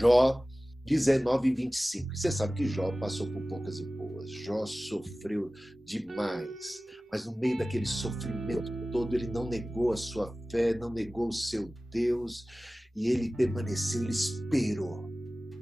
Jó 19 e 25. Você sabe que Jó passou por poucas e boas. Jó sofreu demais. Mas no meio daquele sofrimento todo, ele não negou a sua fé, não negou o seu Deus. E ele permaneceu, ele esperou.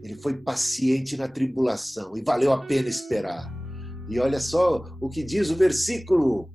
Ele foi paciente na tribulação e valeu a pena esperar. E olha só o que diz o versículo.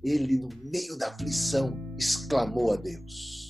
Ele, no meio da aflição, exclamou a Deus: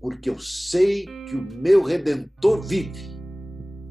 Porque eu sei que o meu redentor vive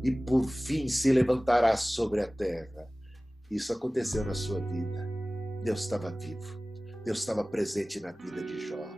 e por fim se levantará sobre a terra. Isso aconteceu na sua vida. Deus estava vivo. Deus estava presente na vida de Jó.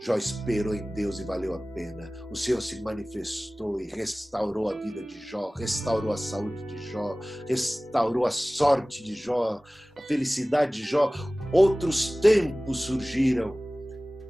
Jó esperou em Deus e valeu a pena. O Senhor se manifestou e restaurou a vida de Jó, restaurou a saúde de Jó, restaurou a sorte de Jó, a felicidade de Jó. Outros tempos surgiram.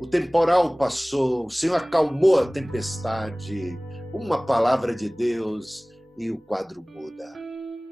O temporal passou, o Senhor acalmou a tempestade. Uma palavra de Deus e o quadro muda.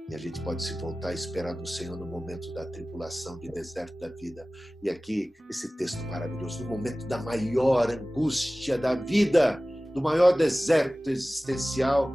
E a gente pode se voltar a esperar no Senhor no momento da tribulação, de deserto da vida. E aqui, esse texto maravilhoso, no momento da maior angústia da vida, do maior deserto existencial,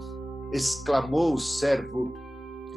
exclamou o servo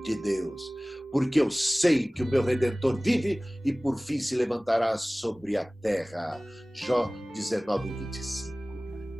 de Deus, porque eu sei que o meu redentor vive e por fim se levantará sobre a terra. Jó 19, 25.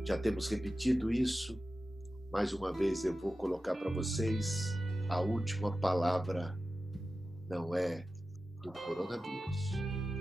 Já temos repetido isso. Mais uma vez eu vou colocar para vocês a última palavra não é do coronavírus,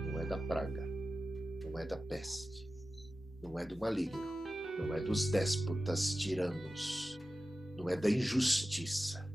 não é da praga, não é da peste, não é do maligno, não é dos déspotas tiranos, não é da injustiça.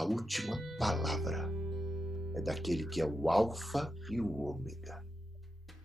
A última palavra é daquele que é o Alfa e o Ômega.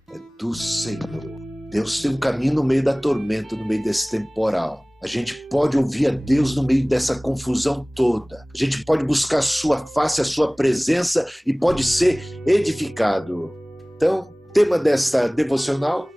É do Senhor. Deus tem um caminho no meio da tormenta, no meio desse temporal. A gente pode ouvir a Deus no meio dessa confusão toda. A gente pode buscar a sua face, a sua presença e pode ser edificado. Então, o tema desta devocional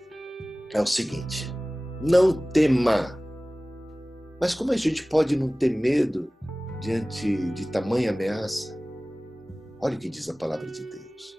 é o seguinte: não tema. Mas como a gente pode não ter medo diante de tamanha ameaça? Olha o que diz a palavra de Deus.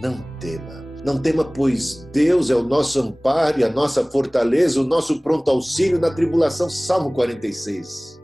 Não tema. Não tema, pois Deus é o nosso amparo e a nossa fortaleza, o nosso pronto auxílio na tribulação. Salmo 46.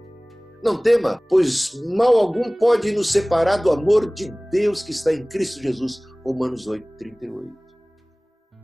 Não tema, pois mal algum pode nos separar do amor de Deus que está em Cristo Jesus. Romanos 8, 38.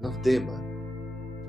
Não tema,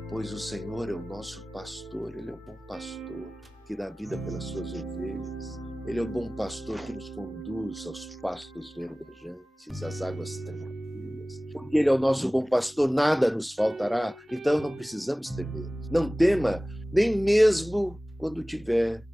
pois o Senhor é o nosso pastor, Ele é o bom pastor que dá vida pelas suas ovelhas. Ele é o bom pastor que nos conduz aos pastos verdejantes, às águas tranquilas. Porque Ele é o nosso bom pastor, nada nos faltará. Então não precisamos temer. Não tema, nem mesmo quando tiver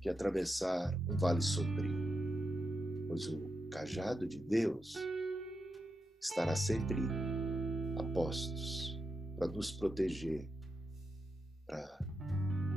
que atravessar um vale sombrio. Pois o cajado de Deus estará sempre a postos para nos proteger, para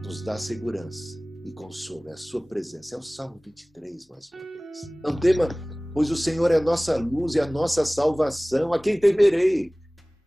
nos dar segurança e consolo, é a sua presença. É o Salmo 23, mais uma vez. Não tema, pois o Senhor é a nossa luz e a nossa salvação. A quem temerei?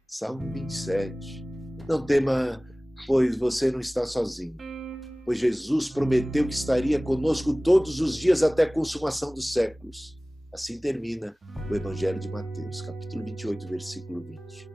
Salmo 27. Não tema, pois você não está sozinho. Pois Jesus prometeu que estaria conosco todos os dias até a consumação dos séculos. Assim termina o Evangelho de Mateus, capítulo 28, versículo 20.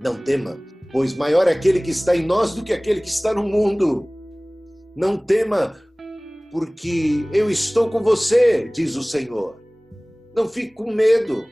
Não tema, pois maior é aquele que está em nós do que aquele que está no mundo. Não tema, porque eu estou com você, diz o Senhor. Não fique com medo,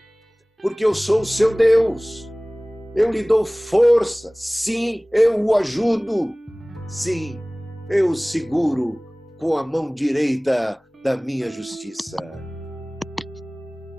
porque eu sou o seu Deus. Eu lhe dou força. Sim, eu o ajudo. Sim, eu o seguro com a mão direita da minha justiça.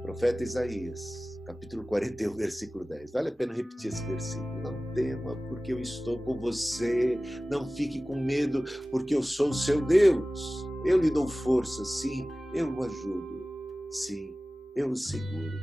Profeta Isaías capítulo 41, versículo 10. Vale a pena repetir esse versículo. Não tema, porque eu estou com você. Não fique com medo, porque eu sou o seu Deus. Eu lhe dou força, sim, eu o ajudo. Sim, eu o seguro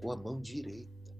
com a mão direita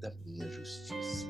da minha justiça.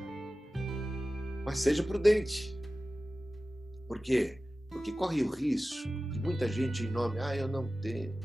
Mas seja prudente. Por quê? Porque corre o risco de muita gente em nome, ah, eu não tenho.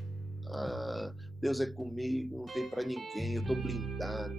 Ah, Deus é comigo, não tem para ninguém, eu estou blindado,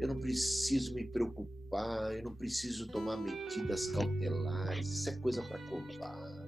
eu não preciso me preocupar, eu não preciso tomar medidas cautelares, isso é coisa para covarde.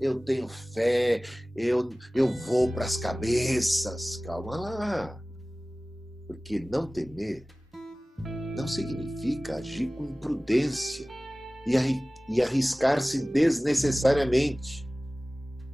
Eu tenho fé, eu, eu vou para as cabeças. Calma lá. Porque não temer não significa agir com imprudência e arriscar-se desnecessariamente.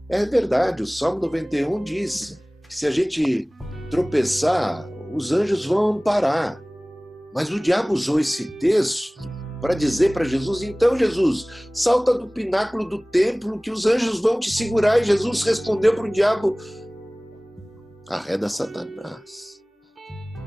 É verdade, o Salmo 91 diz se a gente tropeçar, os anjos vão amparar. Mas o diabo usou esse texto para dizer para Jesus: então, Jesus, salta do pináculo do templo que os anjos vão te segurar. E Jesus respondeu para o diabo: arreda Satanás,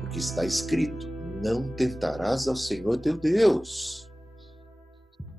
porque está escrito: não tentarás ao Senhor teu Deus.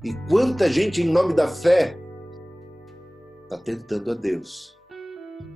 E quanta gente, em nome da fé, está tentando a Deus,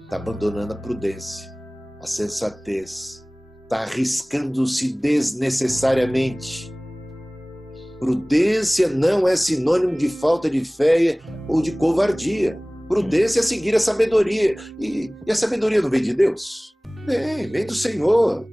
está abandonando a prudência, a sensatez, está arriscando-se desnecessariamente. Prudência não é sinônimo de falta de fé ou de covardia. Prudência é seguir a sabedoria. E, e a sabedoria não vem de Deus? Vem, vem do Senhor.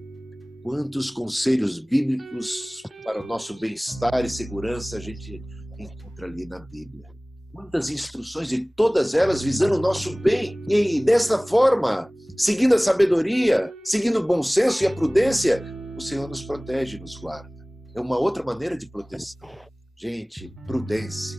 Quantos conselhos bíblicos para o nosso bem-estar e segurança a gente encontra ali na Bíblia? Quantas instruções e todas elas visando o nosso bem. E desta forma, seguindo a sabedoria, seguindo o bom senso e a prudência, o Senhor nos protege, nos guarda. É uma outra maneira de proteção. Gente, prudência.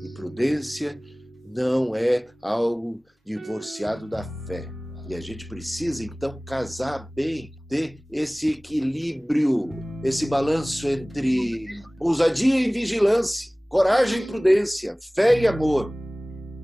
E prudência não é algo divorciado da fé. E a gente precisa então casar bem, ter esse equilíbrio, esse balanço entre ousadia e vigilância, coragem e prudência, fé e amor.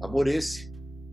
Amor esse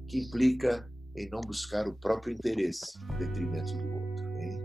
que implica em não buscar o próprio interesse em detrimento do outro. Hein?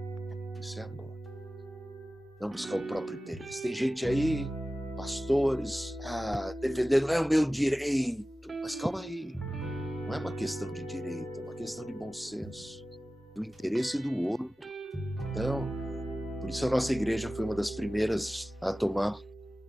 Isso é amor. Não buscar o próprio interesse. Tem gente aí, pastores, ah, defendendo, não é o meu direito. Mas calma aí. Não é uma questão de direito, é uma questão de bom senso, do interesse do outro. Então, por isso a nossa igreja foi uma das primeiras a tomar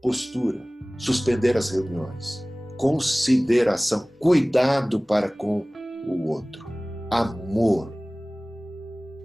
postura, suspender as reuniões, consideração, cuidado para com o outro, amor.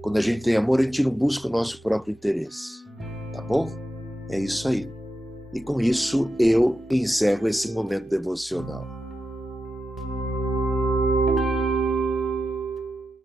Quando a gente tem amor, a gente não busca o nosso próprio interesse. Tá bom? É isso aí. E com isso eu encerro esse momento devocional.